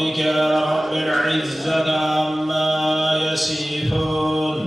ربك رب العزة عما يصفون.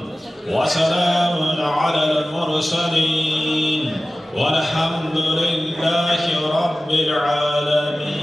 وسلام على المرسلين. والحمد لله رب العالمين.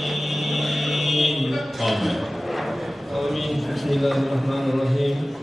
آمين. آمين. بسم الله الرحمن الرحيم.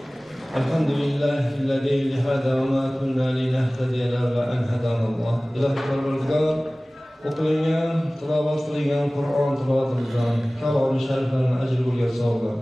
الحمد لله الذي لهذا وما كنا لنهتدي لولا أن هدانا الله. إله parvardigor o'qilingan tilovat qilingan qur'on tilovatimizdan kalomi shariflarni ajr bo'lgan savoblar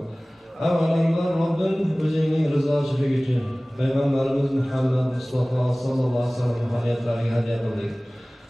avvalambor robbim o'zingning rizochiligi uchun payg'ambarimiz muhammad mustafa sallallohu alayhi vasallam holiyatlariga hadya qildik.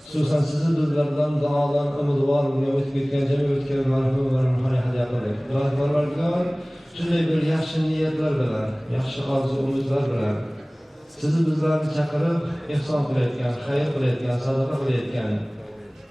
Xususan sizni bizlardan duodan umidvor bunga o'tib ketgan jami o'tgan marhumlarni hadya qildik. Ilohi parvardigor shunday bir yaxshi niyatlar bilan yaxshi orzu umidlar bilan sizni bizlarni chaqirib ehson qilayotgan xayr qilayotgan sadaqa qilayotgan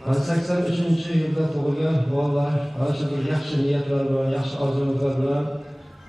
mana sakson uchinchi yilda tug'ilgan bolalar mana shu bir yaxshi niyatlar bilan yaxshi orzular bilan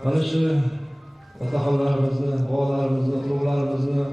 mana shu otaxonlarimizni bolalarimizni ulug'larimizni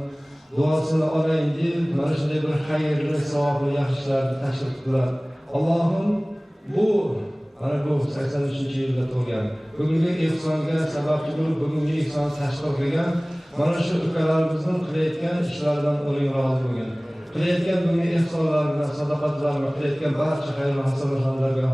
duosini olaylik deb mana shunday bir xayrli savobli yaxshi ishlarni tashrif qildilar. Allohim bu mana bu sakson uchinchi yilda tug'ilgan. Bugungi ehsonga sababchi bo'lib bugungi ehsonni tashkil qilgan mana shu ukalarimizni qilayotgan ishlaridan o'zing rozi bo'lgin. Qilayotgan bunga ehsonlarini sadaqatlarini qilayotgan barcha xayr hasanatlarga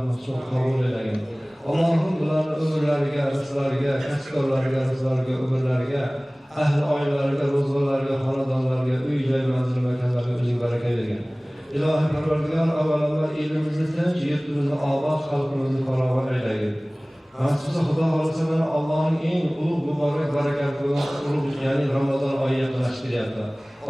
qabul aylagin allohim ularni umrlariga rizqlariga kasbkorlariga rizqlariga umrlariga ahli oilalariga ro'zg'orlariga xonadonlariga uy joy manzil markazlariga o'zing baraka bergin. Ilohi parvardigor avvalambor elimizni tinch yurtimizni obod xalqimizni farovon aylagin. Maxsusan xudo xohlasa mana Allohning eng ulug' muborak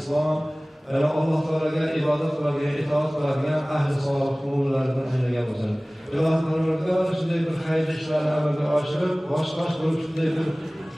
islom, yana Alloh taologa ibodat qiladigan, itoat qiladigan ahli solih mo'minlardan aylagan bo'lsin. iloh Parvardigor shunday bir xayrli ishlarni amalga oshirib, bosh qosh bo'lib shunday bir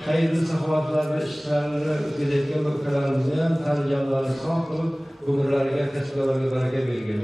xayrli saxovatlarni ishlarini o'tkazayotgan ukalarimizni ham tan jonlarini sog' qilib umrlariga kasblariga baraka bergin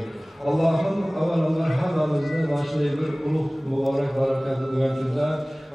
allohim avvalambor hammamizni mana shunday bir ulug' muborak barakatli bo'lgan kunda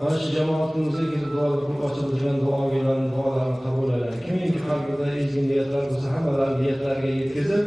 mana shu jamoatimizga kelib duo qilib ochilgan duolarni duolarini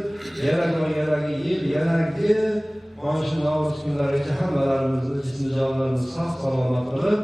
yetkazib yaragi yaragi yil yaragi mana shu navro'z kunlarigacha hammalarimizni jismi jonlarimizni sog' salomat qilib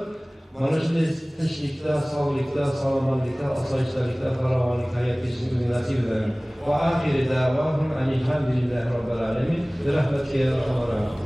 mana shunday tinchlikda sog'likda salomatlikda osoyishtalikda farovonlikda hayot kechirishni nasib etagin وآخر دعواهم أن الحمد لله رب العالمين برحمتك يا أرحم الراحمين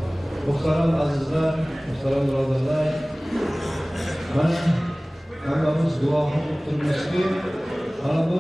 muhtaram azizlar muhtaram birodarlar mana hammamiz duo qilib turibmizki mana bu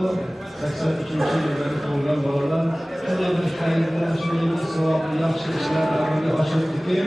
sakson ikkinchi yilda tug'ilgan bolalar shunday bir xayrli shunday bir savobli yaxshi ishlarni amalga oshirdiki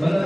mana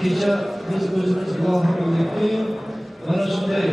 kecha biz o'zimiz guvohi bo'ldikki mana shunday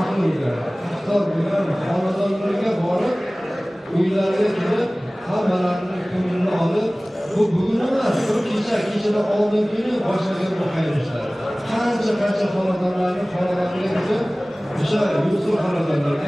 aqlga iqtidor bo'lgan xonadonlarga borib uylariga kirib hammalarini ko'nglini olib bu bugun emas bu kecha kechadan oldin kuni boshlagan bu xayr ishlar qancha qancha xonadonlarni xonadoniga kirib o'sha yusuf xonadonlarga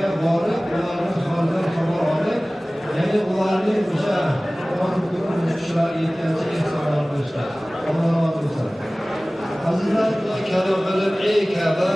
kalom bilib ey kaba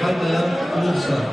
qandayyam ulug'san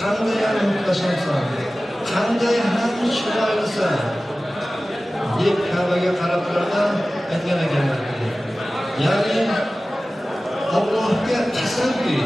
qandayyam muhtashamsan qanday ham chiroylisan deb kabaga qarab turarda aytgan ekanlar ya'ni allohga qasamki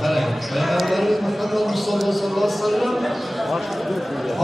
qarang payg'ambarimiz muhammad sallallohu alayhi vasallam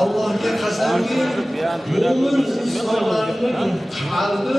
allohga qasamki mo'min insonlarning qalbi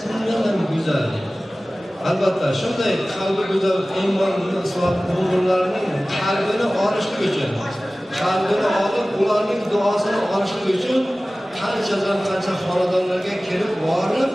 chindan go'zal albatta shunday qalbi go'zal iymonni mo'minlarning qalbini olishlik uchun qalbini olib ularning duosini olishlik uchun qanchadan qancha xonadonlarga kirib borib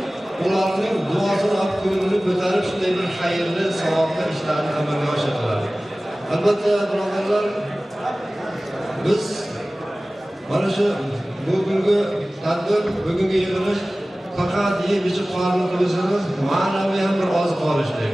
ularning duosini olib ko'nglini ko'tarib shunday bir xayrli savobli ishlarni amalga oshirdilar albatta birodarlar biz mana shu bugungi tadbir bugungi yig'ilish faqat yeb ichib qorni to'yishimiz ma'naviy ham bir oziq olishlik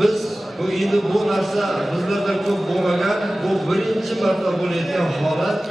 biz bu endi bu narsa bizlarda ko'p bo'lmagan bu birinchi marta bo'layotgan holat.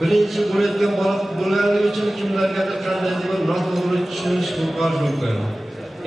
Birinchi bo'layotgan bo'lganligi uchun kimlargadir qandaydir bir noto'g'ri tushunish bo'lib qolishi mumkin.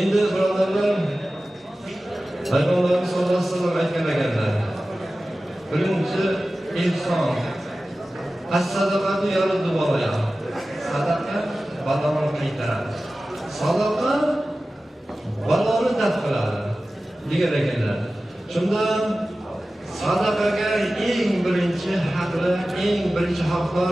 Endi birodarlar payg'ambarimiz sallallohu alayhi vasallam aytgan ekanlar birinchi ehson as sadaqatu yaruddu bolaya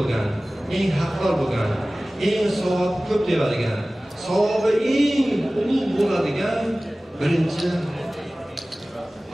bo'lgan eng haqdor bo'lgan eng savob ko'p tepadigan savobi eng ulug' bo'ladigan birinchi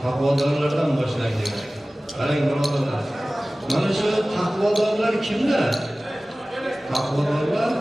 taqvodorlardan boshlang degan qarang birodarlar mana shu taqvodorlar kimlar? Taqvodorlar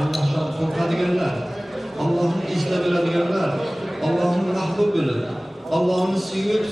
allohdan qo'rqadiganlar allohni eslab yuradiganlar allohni mahbub bilib allohni sevib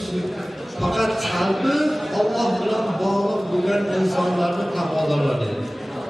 faqat qalbi olloh bilan bog'liq bo'lgan insonlarni taqvodorlar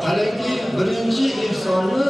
qarangki birinchi ehsonni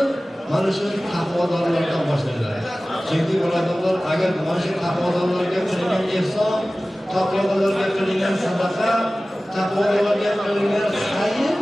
mana shu taqvodorlardan boshlanadi chunki birodarlar agar mana shu taqvodorlarga qilingan ehson taqvodorlarga qilingan sadaqa taqvodorlarga qilingan xayr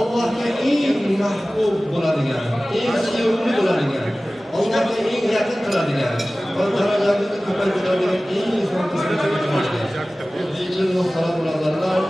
Allohga eng mahbub bo'ladigan, eng sevimli bo'ladigan, Allohga eng yaqin qiladigan Kontralarını köpek çağıran iyi insan kısmetini başlayacaktı. Yediğimiz noktalar buralarlar.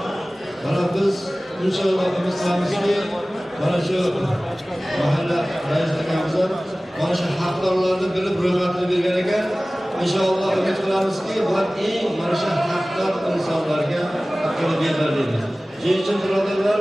Tarafız, Ünsal Bakımız Samisi, Barajı Mahalle Rayıslıkamızın Barajı haklarlarını bilip rühmetli bir gereken İnşallah ümit qilamiz ki bular eng mana shu haqdor insonlarga haqqini berdilar deymiz shuning uchun birodarlar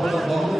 হলো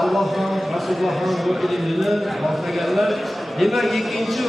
rasululloh ham bu ilmni xohlaganlar demak ikkinchi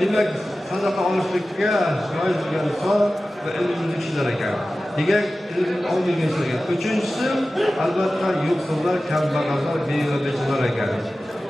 demak sadaqa olishlikka shoir bo'lgan inson va ilmli kishilar ekan degan ilm olmagan kishilar ekan uchinchisi albatta yo'qsullar kambag'allar beva bechalar ekan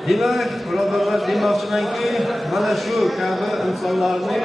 demak birodarlar demoqchimanki mana shu kabi insonlarni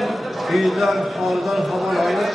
uyidan holidan xabar olib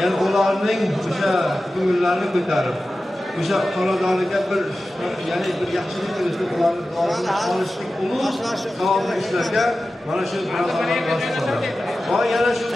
ya'ni ularning o'sha ko'ngillarini ko'tarib o'sha xonadoniga bir ya'ni bir yaxshilik qilishlik ularni olishlik ulug' savobli ishlarga mana shu va yana shu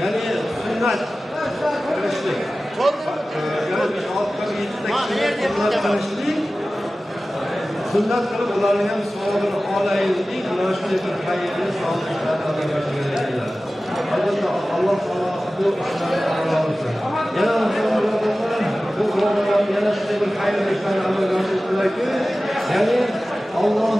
ya'ni sunnat qilishlik sunnat qilib ularni ham savobini olaylik mana shunday bir xayrli oshirganlar albatta alloh taolo bu ishlarni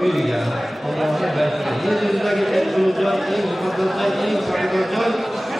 bir Hülya. Allah'a belki yeryüzündeki en bulacak, en mukaddesler, en sakınacak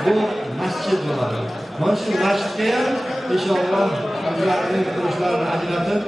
bu mescid bo'ladi. Mana shu masjidga ham inshaalloh o'zlarining kurishlarini ajratib,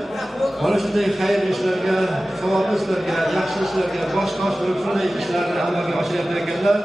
mana shunday xayr ishlarga, savobli ishlarga, yaxshi ishlarga bosh qosh bo'lib shunday ishlarni amalga oshirayotganlar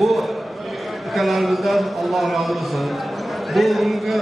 bu ukalarimizdan Alloh rozi bo'lsin. Bu unga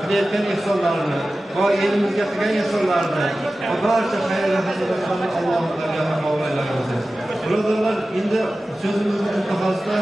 qilayotgan ihsonlarini bu elimizga qilgan insonlarni va barcha xayrli hasanatlarni alloh ularga mavlaylar qilsin birodarlar endi so'zimizni intihosida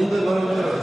endi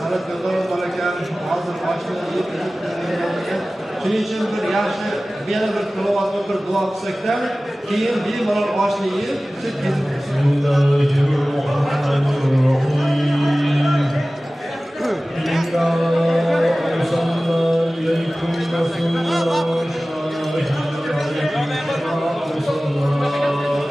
san'atkorlar bolakam hozir oshna yeb shuning uchun bir yaxshi yana bir tilovatli bir duo qilsakda keyin bemalol oshni yeb bismillahir rohmanir rohim